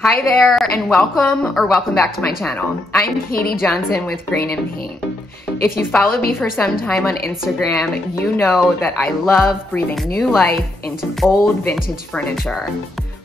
Hi there and welcome or welcome back to my channel. I'm Katie Johnson with Grain and Paint. If you followed me for some time on Instagram, you know that I love breathing new life into old vintage furniture.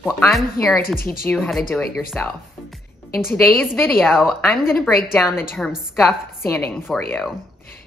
Well, I'm here to teach you how to do it yourself. In today's video, I'm gonna break down the term scuff sanding for you.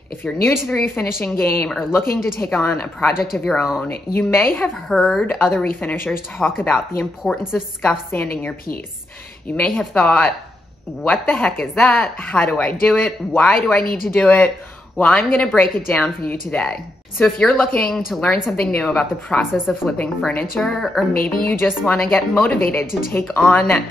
If you're new to the refinishing game or looking to take on a project of your own, you may have heard other refinishers talk about the importance of scuff sanding your piece. You may have thought, what the heck is that? How do I do it? Why do I need to do it? Well, I'm gonna break it down for you today. So if you're looking to learn something new about the process of flipping furniture, or maybe you just wanna get motivated to take on that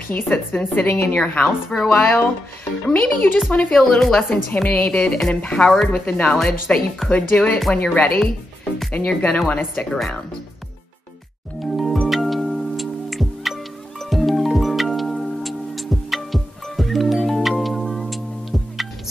piece that's been sitting in your house for a while, or maybe you just wanna feel a little less intimidated and empowered with the knowledge that you could do it when you're ready, then you're gonna wanna stick around.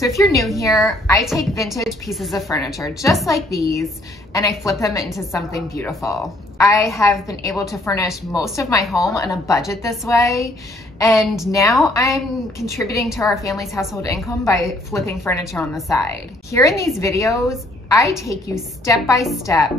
So if you're new here, I take vintage pieces of furniture just like these and I flip them into something beautiful. I have been able to furnish most of my home on a budget this way and now I'm contributing to our family's household income by flipping furniture on the side. Here in these videos, I take you step by step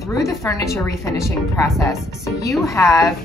through the furniture refinishing process so you have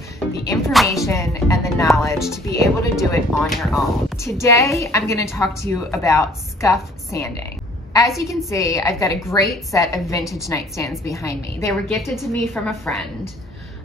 information and the knowledge to be able to do it on your own. Today, I'm gonna to talk to you about scuff sanding. As you can see, I've got a great set of vintage nightstands behind me. They were gifted to me from a friend.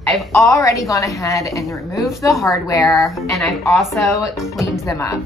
I've already gone ahead and removed the hardware and I've also cleaned them up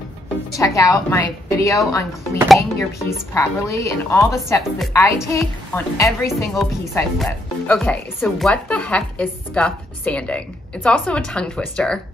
check out my video on cleaning your piece properly and all the steps that I take on every single piece I flip. Okay, so what the heck is scuff sanding? It's also a tongue twister.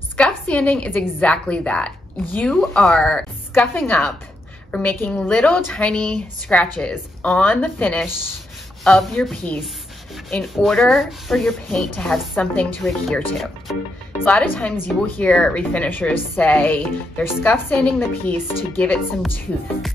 Scuff sanding is exactly that. You are scuffing up or making little tiny scratches on the finish of your piece in order for your paint to have something to adhere to. A lot of times you will hear refinishers say they're scuff sanding the piece to give it some tooth,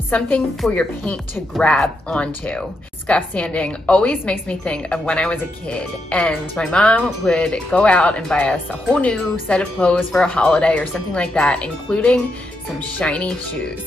something for your paint to grab onto. Scuff sanding always makes me think of when I was a kid and my mom would go out and buy us a whole new set of clothes for a holiday or something like that, including some shiny shoes.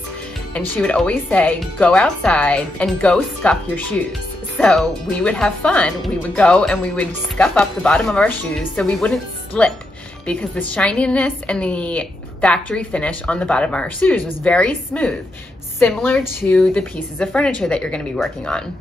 And she would always say, go outside and go scuff your shoes. So we would have fun. We would go and we would scuff up the bottom of our shoes so we wouldn't slip because the shininess and the factory finish on the bottom of our shoes was very smooth, similar to the pieces of furniture that you're gonna be working on.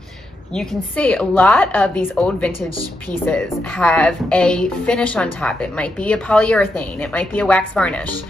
You can see a lot of these old vintage pieces have a finish on top. It might be a polyurethane, it might be a wax varnish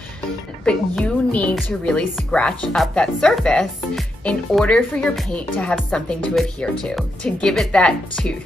but you need to really scratch up that surface in order for your paint to have something to adhere to, to give it that tooth.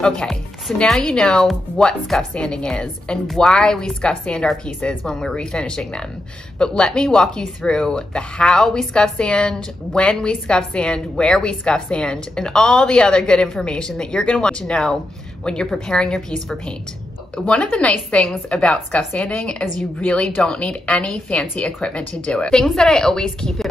Okay, so now you know what scuff sanding is and why we scuff sand our pieces when we're refinishing them. But let me walk you through the how we scuff sand, when we scuff sand, where we scuff sand, and all the other good information that you're gonna want to know when you're preparing your piece for paint. One of the nice things about scuff sanding is you really don't need any fancy equipment to do it. Things that I always keep in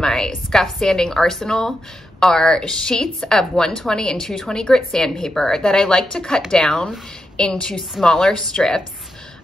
my scuff sanding arsenal are sheets of 120 and 220 grit sandpaper that I like to cut down into smaller strips.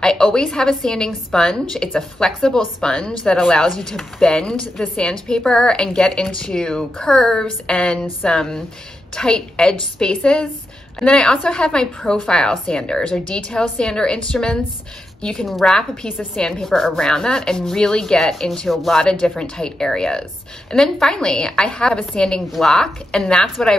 I always have a sanding sponge. It's a flexible sponge that allows you to bend the sandpaper and get into curves and some tight edge spaces. And then I also have my profile sanders or detail sander instruments. You can wrap a piece of sandpaper around that and really get into a lot of different tight areas. And then finally, I have a sanding block and that's what I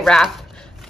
wrap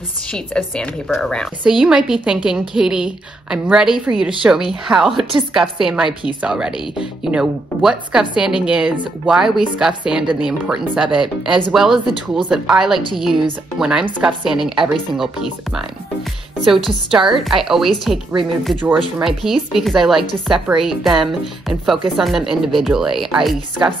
sheets of sandpaper around. So you might be thinking, Katie, I'm ready for you to show me how to scuff sand my piece already. You know what scuff sanding is, why we scuff sand and the importance of it, as well as the tools that I like to use when I'm scuff sanding every single piece of mine. So to start, I always take remove the drawers from my piece because I like to separate them and focus on them individually. I scuff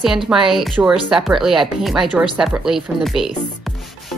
sand my drawers separately, I paint my drawers separately from the base.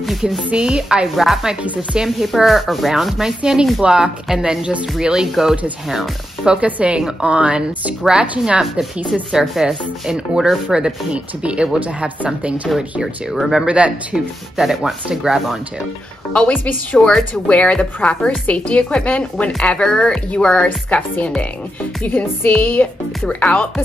You can see I wrap my piece of sandpaper around my sanding block and then just really go to town. Focusing on scratching up the piece's surface in order for the paint to be able to have something to adhere to. Remember that tooth that it wants to grab onto. Always be sure to wear the proper safety equipment whenever you are scuff sanding. You can see throughout the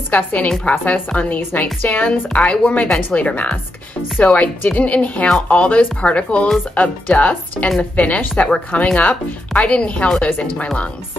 scuff sanding process on these nightstands, I wore my ventilator mask. So I didn't inhale all those particles of dust and the finish that were coming up. I didn't inhale those into my lungs.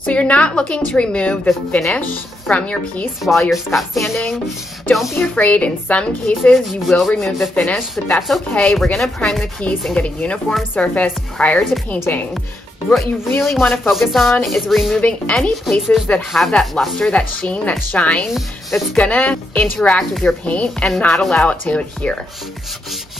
So you're not looking to remove the finish from your piece while you're scuff sanding. Don't be afraid, in some cases you will remove the finish, but that's okay. We're gonna prime the piece and get a uniform surface prior to painting. What you really wanna focus on is removing any places that have that luster, that sheen, that shine, that's gonna interact with your paint and not allow it to adhere.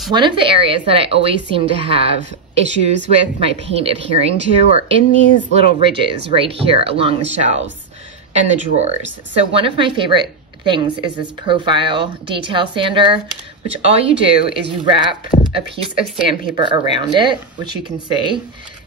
One of the areas that I always seem to have issues with my paint adhering to are in these little ridges right here along the shelves and the drawers. So one of my favorite things is this profile detail sander, which all you do is you wrap a piece of sandpaper around it, which you can see,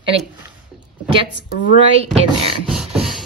and it gets right in there.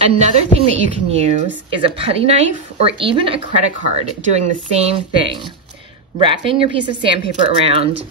Another thing that you can use is a putty knife or even a credit card doing the same thing wrapping your piece of sandpaper around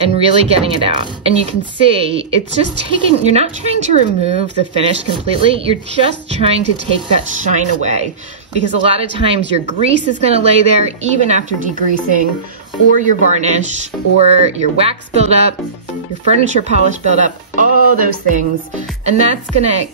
and really getting it out. And you can see it's just taking, you're not trying to remove the finish completely, you're just trying to take that shine away. Because a lot of times your grease is gonna lay there even after degreasing, or your varnish, or your wax buildup, your furniture polish buildup, all those things. And that's gonna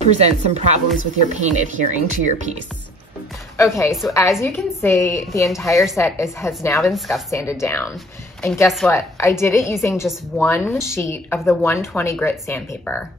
present some problems with your paint adhering to your piece. Okay, so as you can see, the entire set is, has now been scuff sanded down. And guess what? I did it using just one sheet of the 120 grit sandpaper.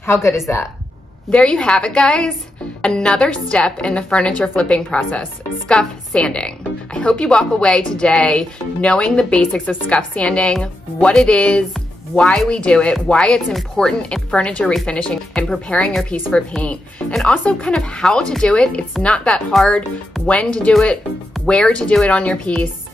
How good is that? There you have it, guys. Another step in the furniture flipping process, scuff sanding. I hope you walk away today knowing the basics of scuff sanding, what it is, why we do it, why it's important in furniture refinishing and preparing your piece for paint, and also kind of how to do it. It's not that hard, when to do it, where to do it on your piece,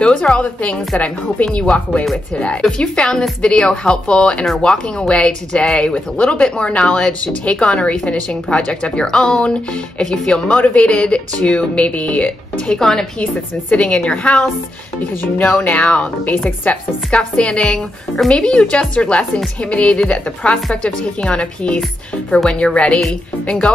those are all the things that I'm hoping you walk away with today. If you found this video helpful and are walking away today with a little bit more knowledge to take on a refinishing project of your own, if you feel motivated to maybe take on a piece that's been sitting in your house because you know now the basic steps of scuff sanding, or maybe you just are less intimidated at the prospect of taking on a piece for when you're ready, then go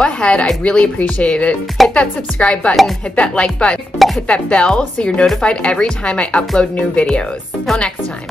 ahead. I'd really appreciate it. Hit that subscribe button, hit that like button, hit that bell so you're notified every time I upload new videos. Till next time.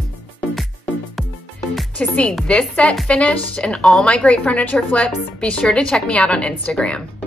To see this set finished and all my great furniture flips, be sure to check me out on Instagram.